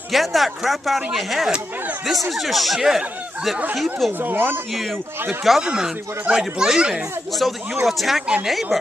Get that crap out of your head. This is just shit that people want you, the government, want you to believe in, so that you will attack your neighbor.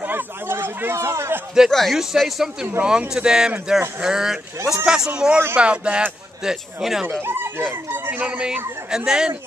That you say something wrong to them and they're hurt. Let's pass a law about that. That you know, you know what I mean? And then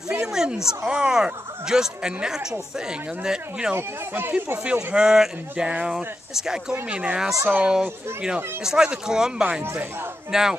feelings are just a natural thing, and that you know when people feel hurt and down, this guy called me an asshole. You know, it's like the Columbine thing. Now,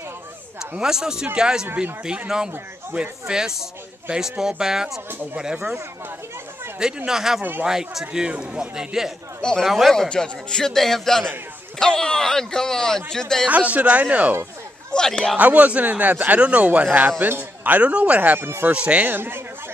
unless those two guys were being beaten on with, with fists, baseball bats, or whatever, they did not have a right to do what they did. Oh, but a however, moral judgment. Should they have done it? Come on, come on. Should they have How done should what I know? What do you I mean? wasn't in that. I don't know what No. happened. I don't know what happened firsthand.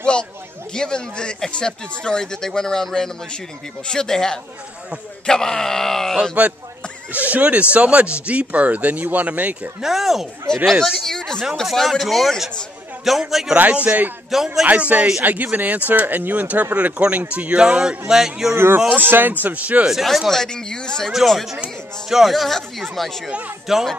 Well, given the accepted story that they went around randomly shooting people, should they have? Come on. But, but should is so much deeper than you want to make it. no, Well, it I'm is. letting you just no, it's define not, what it George. means. Don't let your But I say, don't let I your say, I give an answer, and you interpret it according to your Don't let your your emotions- sense of should. I'm letting you say what George, should means. George. You don't have to use my should. Don't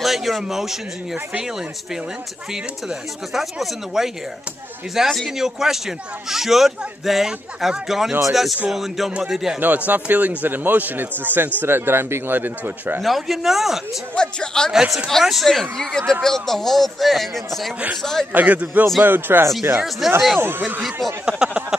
let your emotions and your feelings feel into, feed into this, because that's what's in the way here. He's asking you a question: Should they have gone No, into that school and done what they did? No, it's not feelings and emotion. It's the sense that, I, that I'm being led into a trap. no, you're not. What tra- I'm, It's a I'm question. saying you get to build the whole thing and say which side you're I get to build See- my own trap, See, yeah. here's the No. thing. When people...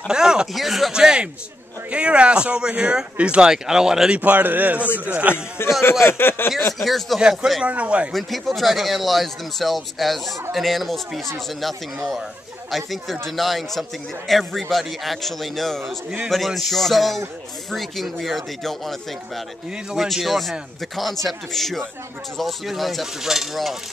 No, Here's what my- James, get your ass over here. He's like, I don't want any part of this. Listen to that. run away. Here's, here's the Yeah, whole quit thing. running away. When people try to analyze themselves as an animal species and nothing more, I think they're denying something that everybody actually knows, need to but learn it's shorthand. so freaking weird they don't want to think about it. You need to learn which is shorthand. the concept of should, which is also Excuse the me. concept of right and wrong. That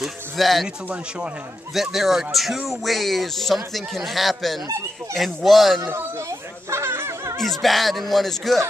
you That need to learn shorthand. that there are two ways something can happen, and one is bad and one is good,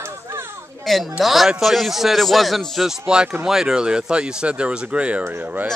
and not. But I thought you said it the wasn't just black and white earlier. I thought you said there was a gray area, right?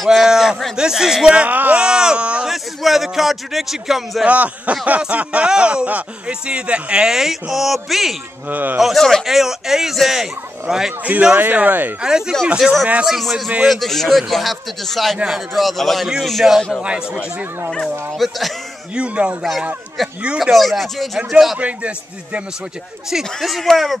Well, different this is where Ah. whoa, this is where the contradiction comes in because he knows it's either A or B. oh, sorry, A or A is A, right? It's he either knows A that. or A. And I think he was there just are messing places with me. where the should you have to decide Now, where to draw the line of you the know should. the light switch is either on or off. But the, You know that. You know that. changing And don't bring this, this demo switch. See, this is where I have a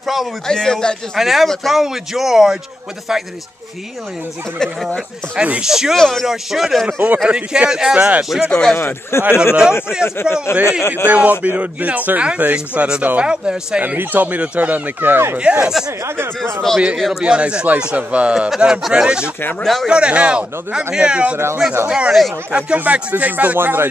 problem with I you. said that just and I have a problem with George with the fact that his feelings are going to be hurt. and he should or shouldn't. and he can't ask the should question. I don't But know. Nobody has a problem with They, me they because, want me to admit you know, certain I'm things. Just I don't know. out there saying, and he told me to turn on the camera. yes. so Hey, I got a problem. It'll be, it'll be a nice slice of uh, That British? New camera? Go to hell. no, this- I'm I here had this on at Allen's house. I've come back to take is back the one that I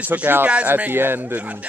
took out guys are at the end, and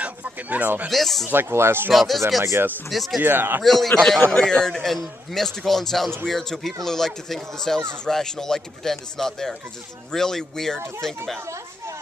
you know, mess. This- it was like the last straw for this them, I guess. This gets Yeah. really dang weird and mystical and sounds weird, so people who like to think of themselves as rational like to pretend it's not there because it's really weird to think about.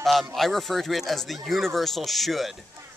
Um, I refer to it as the universal should,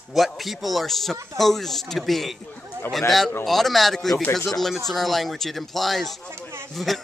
what people are supposed to be. And that that automatically, No because of the limits in our language, it implies.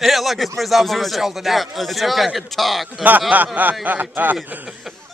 Yeah, look, it's Chris up on my shoulder now. Yeah, It's see how I okay. can talk.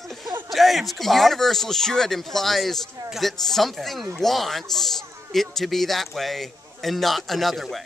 James, come on. Universal should implies that something wants it to be that way and not another way.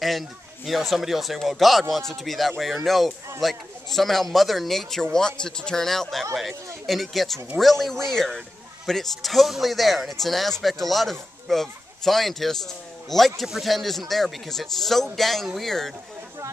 And you know, somebody will say, "Well, God wants it to be that way," or no, like somehow Mother Nature wants it to turn out that way. And it gets really weird, but it's totally there, and it's an aspect a lot of, of scientists like to pretend isn't there because it's so dang weird.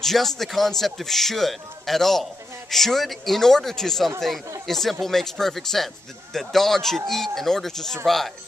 Just the concept of should at all. Should, in order to something, is simple, makes perfect sense. The, the dog should eat in order to survive.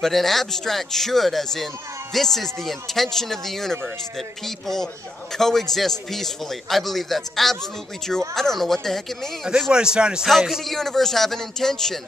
But an abstract should, as in, this is the intention of the universe, that people coexist peacefully. I believe that's absolutely true. I don't know what the heck it means. I think what it's trying to say How is, can a universe have an intention?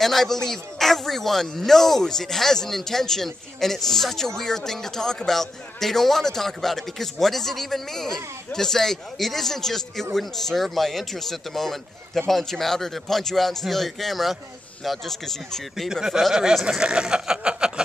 And I believe everyone knows it has an intention, and it's such a weird thing to talk about. They don't want to talk about it because what does it even mean? To say it isn't just it wouldn't serve my interests at the moment to punch him out or to punch you out and steal your camera, not just because you'd shoot me, but for other reasons.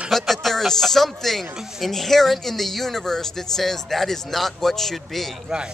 But that there is something inherent in the universe that says that is not what should be. right.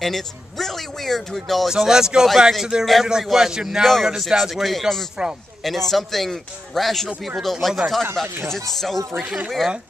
And it's really weird to acknowledge So that, let's go back to the original question. Now he knows understands it's the where you're case. coming from. And it's something rational people don't like to Hold on. talk about because it's so freaking weird. Huh?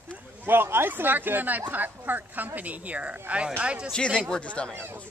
Well, I think Larken that and I part, part company here. I, Right. I just She think, think we're just dumb assholes.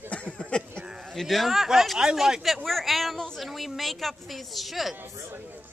You do? Yeah, Well, I just I think like- that we're animals and we make up these shoulds,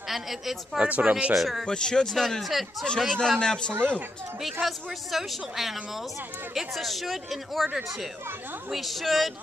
and it, it's part That's of what our I'm nature. saying. But should's to, not, an, to, to should's make not an absolute. because we're social animals. It's a should in order to. We should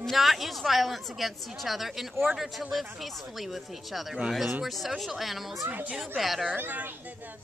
not use violence against each other in order to live peacefully with each other because mm-hmm. we're social animals who do better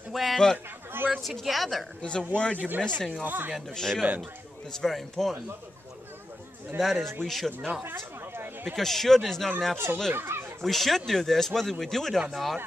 when But- we're together. There's a word you're missing off the end of should Amen. that's very important. And that is we should not. Because should is not an absolute. We should do this, whether we do it or not,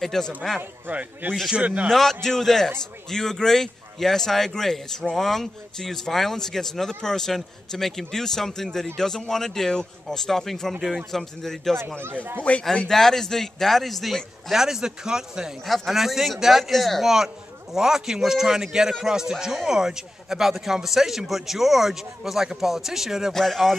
it doesn't matter. Right. It's we should, should not. not do this. Do you agree? Yes, I agree. It's wrong to use violence against another person to make him do something that he doesn't want to do, or stop him from doing something that he does want to do. Wait, and wait. that is the that is the that is the cut thing. Have to And I freeze think it that right is there. what Larken was trying to get across to George about the conversation, but George was like a politician and went on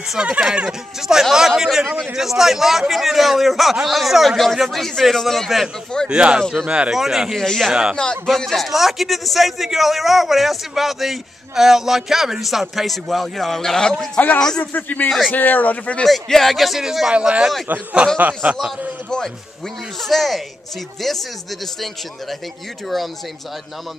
some kind of just like No, Larken I did, just like Larken. Larken I did earlier on. I I'm sorry, George, I'm Freeze just being a little bit. before Yeah, goes. it's dramatic. Funny yeah. here, You yeah. should not But just that. Larken did the same thing earlier on when I asked him about the uh, log cabin. He started pacing. Well, you know, I got, No, hun- it's I got 150 meters right. here and 150 meters. Yeah, I guess it is my land. totally slaughtering the point. When you say, see, this is the distinction that I think you two are on the same side and I'm on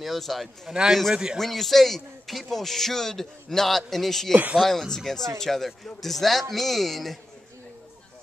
the other side. And I'm with you. When you say people should not initiate violence against each other, does that mean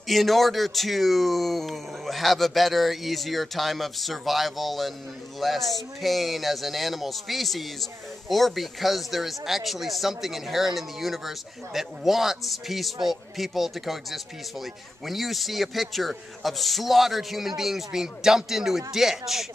in order to have a better, easier time of survival and less pain as an animal species, or because there is actually something inherent in the universe that wants peaceful people to coexist peacefully. When you see a picture of slaughtered human beings being dumped into a ditch,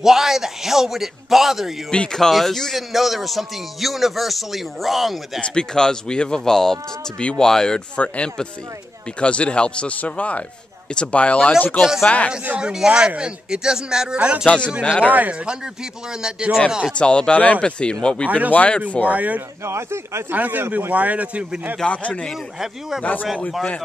why the hell would it bother you Because- if you didn't know there was something universally wrong with that? It's because we have evolved to be wired for empathy because it helps us survive. It's a But no, it biological doesn't. fact. It's They've been already wired. happened. It doesn't matter at I all. don't think Doesn't they've matter. been wired. Hundred people are in that ditch. George, or And not. it's all about George, empathy and what we've I been don't wired think we've been for. Wired. no, I think I think I don't you think got a we've been point wired. there. I think we've been Have- indoctrinated. Have you, have you ever That's read what we've Mark, been. Uh,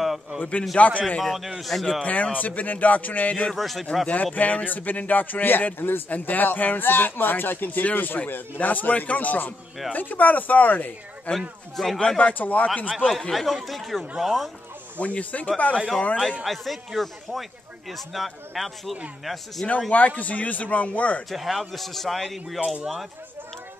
uh, we've been Stefan indoctrinated, Molyneux's, and your uh, parents um, have been indoctrinated, universally and their preferable parents behavior? have been indoctrinated, Yeah, and there's and their about parents that have been. much I can take seriously, issue with, and That's that's where I it think is comes awesome. from. Yeah. Think about authority, and See, I'm I going back to don't- Larken's I- I- book I, here. I don't think you're wrong, when you think but about I authority, I, I, think your point is not absolutely necessary. You know why? Because you use the wrong word. To have the society we all want.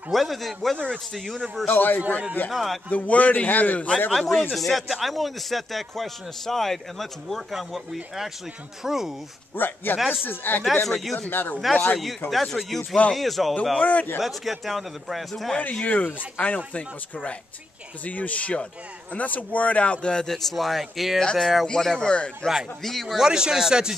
Whether the, whether it's the universe oh, that's wanted yeah. or not, the word he used. I, I'm, willing to set that. I'm willing to set that question aside, and let's work on what we actually can prove. Right. Yeah. And this is academic. That's what UP, it doesn't matter why that's what, you, that's what UPB well, is all the about. Word, yeah. Let's get down to the brass the tacks. The word you used, I don't think, was correct. Because they use should. And that's a word out there that's like here, that's there, the whatever. Word. That's right. The word what he should have said to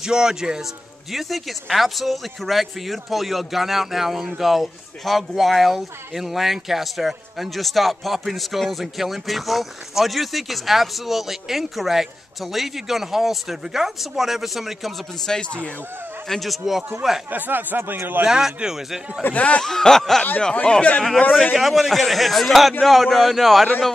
George is, do you think it's absolutely correct for you to pull your gun out now and go hog wild in Lancaster and just start popping skulls and killing people? Or do you think it's absolutely incorrect to leave your gun holstered, regardless of whatever somebody comes up and says to you, and just walk away. That's not something you're likely that, to do, is it? That, no. I, I want to get a head start. no, no, no. I don't know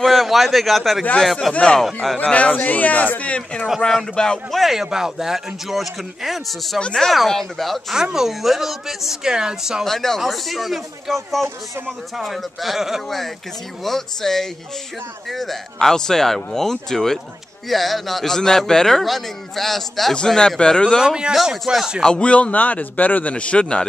where, why they got that example. No. Uh. Now, he asked not. him in a roundabout way about that, and George couldn't answer. So That's now I'm a little bit scared. So I know, I'll see you of, go, folks, some other time. Sort of backing away because he won't say he shouldn't do that. I'll say I won't do it. Yeah, not, Isn't I, that I better? Be running fast that Isn't way that better though? Let me ask no, you a question. Not. A will not is better than a should not,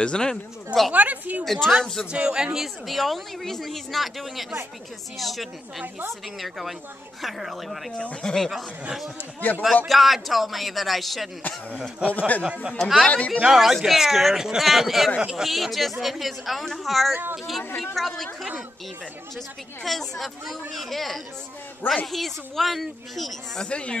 isn't it? well, what if he wants of, to and he's the only reason he's not doing it is because he shouldn't and he's sitting there going, I really want to kill these people. yeah, but, but God told me that I shouldn't. Well then, I'm glad he. No, get scared. than if he just in his own heart, he, he probably couldn't even just because of who he is. Right. And he's one piece. I think you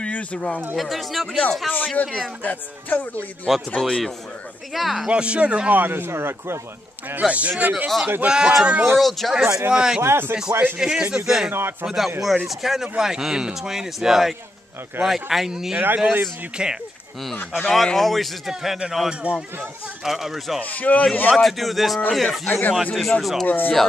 used the wrong word. And there's nobody no, telling him. Is, that's totally the What to believe. Word. Yeah. Well, should or ought are equivalent equivalent. And right. Sure the, the, the. It's a moral judgment. Right. Like, the classic question it, is, can you get an art from with that word? It's kind of like hmm. in between. It's yeah. like, okay. like I need. And I this. believe you can't. Mm. An odd always is dependent on a, a, result. Sure, you, you ought to do this word. if you want this result. Yeah.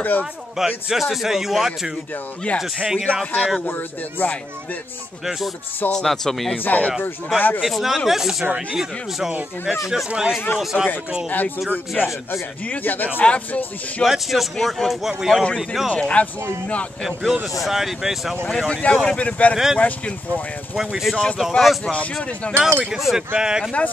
Of, but just to say okay you ought to, yes. just hanging out there. That's, right. That's There's, sort of solid. It's not so meaningful. Exactly. Yeah. But it's not necessary it's either. So it's just one of these philosophical okay. jerk sessions. Do you think absolutely Let's just work with what we already know. Absolutely not. And build a society based on what we already know. That would have been a better question for him. When we solved all those problems, now we can sit sit back. And that's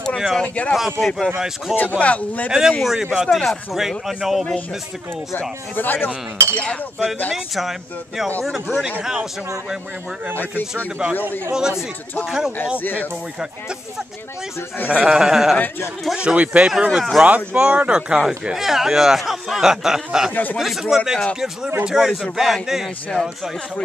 what I'm know, trying to get out. of people. open a nice cold one, and then worry about these absolute. great, unknowable, mystical right. stuff. But right? I don't. Mm. Yeah, I don't but in the meantime, the, the you know, we're in a burning house, and we're and we're, and we're, and we're concerned about. Really well, let's see, what kind of wallpaper we cut? The fucking place. Should we paper with Rothbard or Konkin? Yeah, come on. this is what makes, gives libertarians a bad name. It's free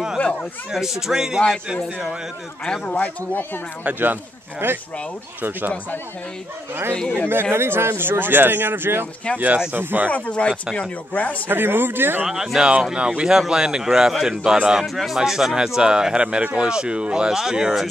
will. It's straining right I have a right to walk around. Hi, John on road George because Simon. I paid. Right. The, uh, many times, George, you're staying out of jail. Yes, so far. You have a right to be on your grass. have you moved yet? No, no. We have land in Grafton, but um, my son has uh, had a medical issue last year and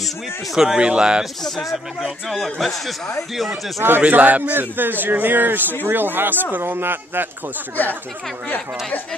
could relapse. No, look, let's just deal with this. Could relapse. Dartmouth is your nearest real hospital, not that close to Grafton.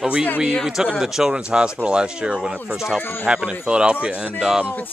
But we, we, we took him to Children's Hospital last year when it first happened in Philadelphia, and um,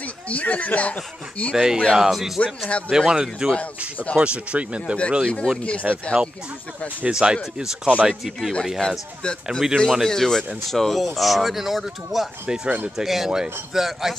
they um, they wanted to do a, a course of treatment that really wouldn't have helped his IT. It's called ITP what he has, and we didn't want to do it, and so um, they threatened to take him away.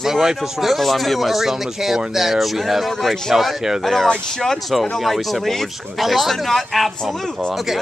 My wife is from Colombia. My son was born there. We have great health care there. So you know we said, well, we're just going to take him home to Colombia.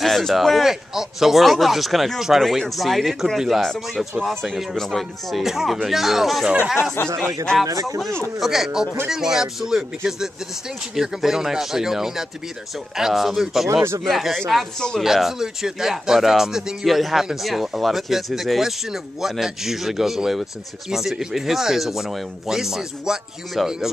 And uh, so we're we're just going to try to wait and see. It could relapse. That's what the thing is. We're going to wait and see and give it a year or so. Is that like a genetic condition? Okay, I'll put in the absolute absolute, because the, the distinction you're complaining about, I don't know. mean that to be there. So um, absolute, um, but wonders of yeah, absolutely, Absolute, yeah. absolute. That, yeah. but, um, the thing you yeah, it happens to yeah. a lot of but kids the, his the age, question of what and it usually goes away within six months. In his case, it went away in one this month. This is what human so beings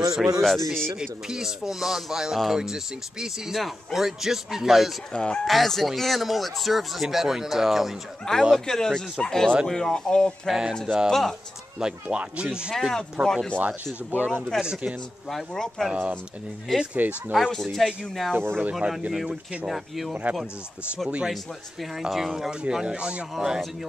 are supposed to be: a peaceful, non-violent, um, coexisting species. No, or it just because like, uh, as an animal, it serves us better than not each other. I look at it as we are all predators, um, but like blotches, big purple blotches of blood under the skin. Right, we're all predators. Um, and in his if case, no I was to take you now, that were really hard to get under control. what happens put, is the spleen, bracelets behind you uh, on, on, on, your arms um, and your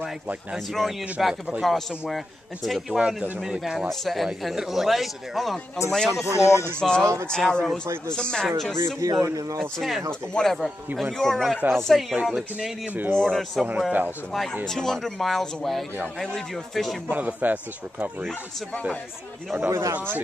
leg, like and throwing you in the back of, a car somewhere, and so take you out into the minivan really and, set, and, and, and lay, hold on, and lay on the floor a bow, arrows, some matches, some wood, a tent, whatever. And you're, let's say you're on the Canadian border uh, somewhere, like 200 miles away. I leave you a fishing rod. One of the fastest those recoveries You would survive. that You know are done without-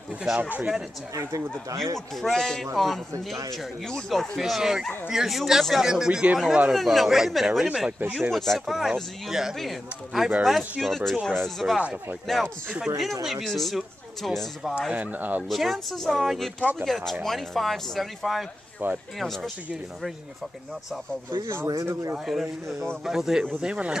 without treatment. Anything with the diet? You would prey a lot of on people think diet nature. You would go fishing. You're you would stepping into We gave him a lot of no, no, uh, like minute, wait a berries, like they you say would that that could survive help. as a human Yeah. being. I've left you the tools to survive. like now, if I didn't leave you the tools to survive, And, uh, liver, chances are you'd probably get a high 25, 75. But You know, knows, especially if you you're know. freezing your fucking nuts off over We those just randomly right? recording, And they're uh, going Well, they well they were like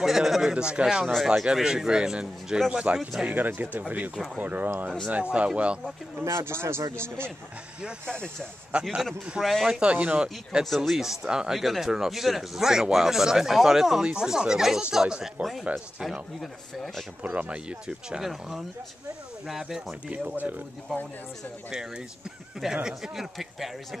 they got into a discussion. I was like, I disagree, and then James was like, you know, you got to get the video recorder on. And then I thought, well, And now it just has our discussion. You're a predator. You're gonna prey. well I thought you know, at the least I, I got to turn it off soon because it's right, been a while. But I, I thought at the on, least it's a little slice of PorcFest. You know, You're gonna fish. I can put it on my YouTube You're channel. gonna hunt rabbit, deer, whatever with your bow and arrows. that are like- Berries. berries. You're gonna pick berries and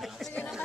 nuts and eat them.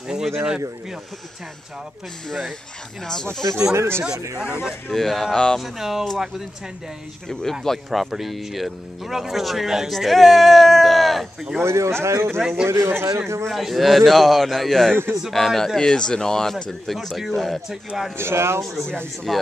What and were you're they gonna, arguing you know, about? put your tent up and you're gonna, you know, like 15 minutes ago, do you remember? Yeah, um, I know, like within ten days, It, you're gonna it, back like in. property and you know, homesteading yeah. and uh, Avoid the old title? Did avoid the old title come out? yeah, no, not yet, and survive uh, that. is and We're ought and things like that. Take you out of you shell. know. See how you survive.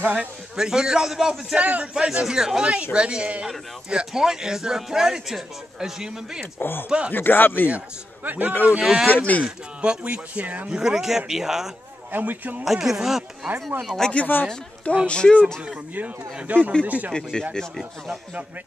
Yeah, Right? But But here- drop them off and take them for places. Here, point ready? is- Yeah. The point is, we're predators as human beings. but you got me. But we no, No, can, don't get me. But we can. You're gonna get me, huh? And we can learn. I give up. I've learned a lot I give from up. him. Don't I've learned shoot. something From you. I don't know this gentleman yet. Don't, not, not read,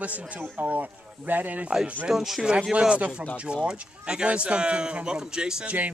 listened to or read anything. I he's don't written. shoot, I I've give learned up. stuff from George. Hey I've learned guys, something uh, from, welcome from Jason. James.